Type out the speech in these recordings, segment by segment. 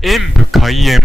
演武開演。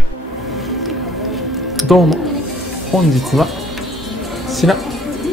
どうも。本日は白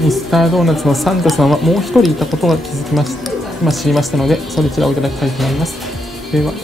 ミスタードーナツのサンタさんはもう一人いたことが気づきました今知りましたのでそちらをいただきたいと思います。では。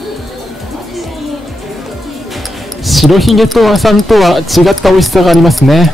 白ひげとわさんとは違った美味しさがありますね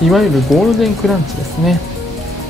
いわゆるゴールデンクランチですね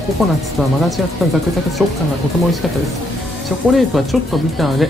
ココナッツとはまた違ったザクザク食感がとても美味しかったです。チョコレートはちょっとビターで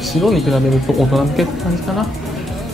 白に比べると大人向けって感じかな。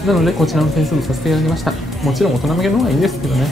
なのでこちらの点数とさせていただきました。もちろん大人向けの方がいいんですけどね。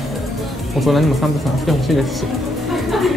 大人にもサンタさん来てほしいですし。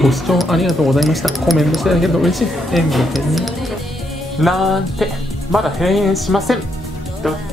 ご視聴ありがとうございました。コメントしていただけると嬉しい。演舞天なんてまだ閉園しません。だっ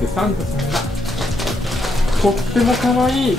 てサンタさんがとっても可愛い。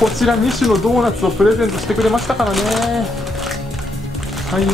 こちら2種のドーナツをプレゼントしてくれましたからね。はい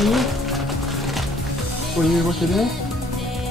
というわけで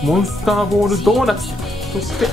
モンスターボールドーナツ。そして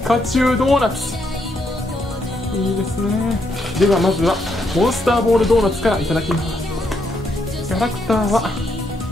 ピカチュウドーナツ。いいですね。ではまずはモンスターボールドーナツからいただきます。キャラクターは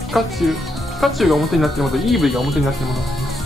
ピカチュウ。ピカチュウが表になっているものとイーブイが表になっているものがあります。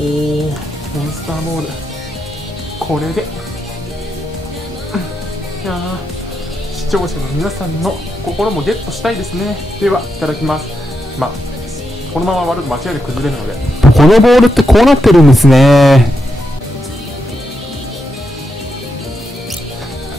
おーモンスターボール。これで。いやー。視聴者の皆さんの心もゲットしたいですね。ではいただきます。まあこのまま割ると間違いなく崩れるので。このボールってこうなってるんですね。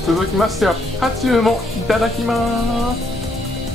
続きましてはピカチュウもいただきます。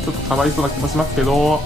ちょっとかわいそうな気もしますけど。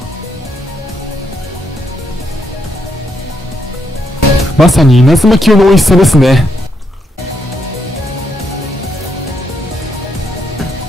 まさに稲妻級の美味しさですね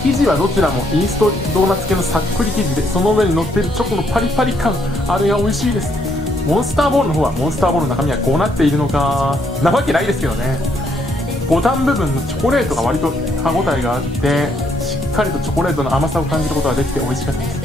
生地はどちらもイーストドーナツ系のさっくり生地でその上に乗っているチョコのパリパリ感あれが美味しいです。モンスターボールの方はモンスターボールの中身はこうなっているのかなわけないですけどね。ボタン部分のチョコレートが割と歯ごたえがあってしっかりとチョコレートの甘さを感じることができて美味しかったです。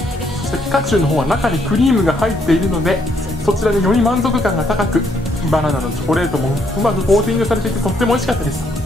そしてピカチュウの方は中にクリームが入っているのでそちらでより満足感が高くバナナのチョコレートもうまくコーティングされていてとっても美味しかったです。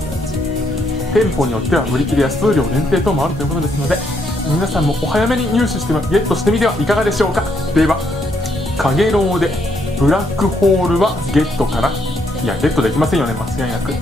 店舗によっては売り切れや数量限定等もあるということですので皆さんもお早めに入手してゲットしてみてはいかがでしょうか。ではかげろうでブラックホールはゲットかないやゲットできませんよね間違いなく。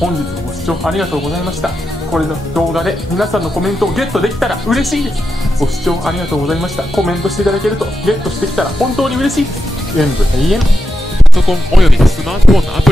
本日もご視聴ありがとうございました。これの動画で皆さんのコメントをゲットできたら嬉しいです。ご視聴ありがとうございました。コメントしていただけるとゲットしてきたら本当に嬉しいです。全部永遠。パソコンおよびスマートフォンのアプリ